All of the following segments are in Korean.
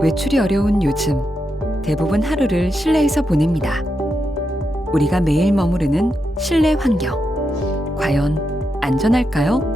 외출이 어려운 요즘 대부분 하루를 실내에서 보냅니다. 우리가 매일 머무르는 실내 환경. 과연 안전할까요?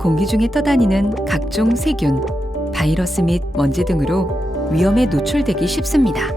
공기 중에 떠다니는 각종 세균, 바이러스 및 먼지 등으로 위험에 노출되기 쉽습니다.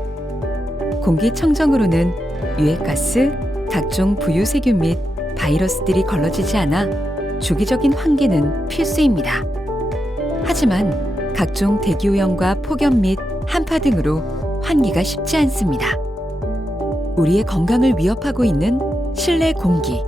공기청정으로는 유해가스, 각종 부유세균 및 바이러스들이 걸러지지 않아 주기적인 환기는 필수입니다. 하지만 각종 대기오염과 폭염 및 한파 등으로 환기가 쉽지 않습니다. 우리의 건강을 위협하고 있는 실내 공기.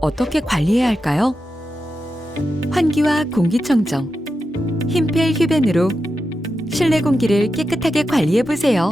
어떻게 관리해야 할까요? 환기와 공기청정. 힘펠 휴벤으로 실내 공기를 깨끗하게 관리해 보세요.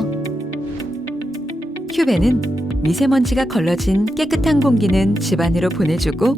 휴벤은 미세먼지가 걸러진 깨끗한 공기는 집 안으로 보내주고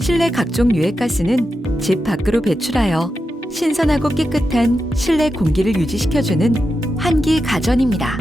실내 각종 유해가스는 집 밖으로 배출하여 신선하고 깨끗한 실내 공기를 유지시켜주는 환기 가전입니다.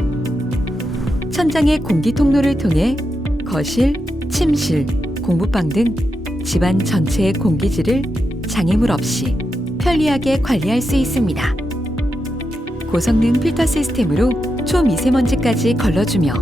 천장의 공기 통로를 통해 거실, 침실, 공부방 등 집안 전체의 공기질을 장애물 없이 편리하게 관리할 수 있습니다. 고성능 필터 시스템으로 초미세먼지까지 걸러주며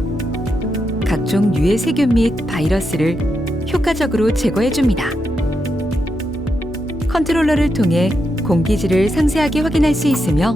각종 유해 세균 및 바이러스를 효과적으로 제거해줍니다. 컨트롤러를 통해 공기질을 상세하게 확인할 수 있으며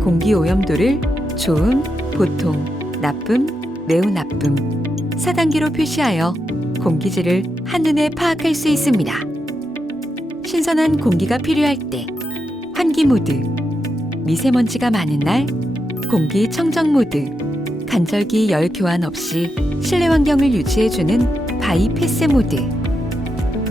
공기 오염도를 좋음, 보통, 나쁨, 매우 나쁨, 4단계로 표시하여 공기질을 한눈에 파악할 수 있습니다. 신선한 공기가 필요할 때 환기 모드, 미세먼지가 많은 날 공기 청정 모드, 간절기 열 교환 없이 실내 환경을 유지해주는 바이 패스 모드,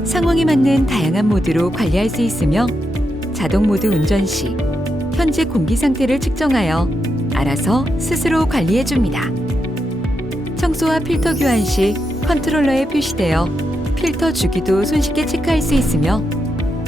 상황에 맞는 다양한 모드로 관리할 수 있으며 자동 모드 운전 시 현재 공기 상태를 측정하여 알아서 스스로 관리해 줍니다. 청소와 필터 교환 시 컨트롤러에 표시되어 필터 주기도 손쉽게 체크할 수 있으며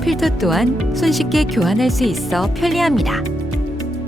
필터 또한 손쉽게 교환할 수 있어 편리합니다.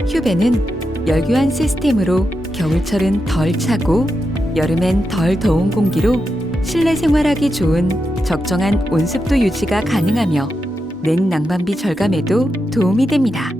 휴베는 열교환 시스템으로 겨울철은 덜 차고 여름엔 덜 더운 공기로 실내 생활하기 좋은 적정한 온습도 유지가 가능하며 냉난방비 절감에도 도움이 됩니다.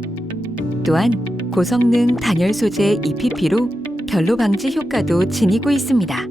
또한 고성능 단열 소재 EPP로 결로 방지 효과도 지니고 있습니다.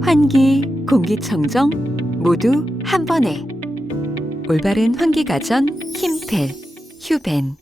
환기, 공기청정 모두 한 번에 올바른 환기 가전 힘펠 휴벤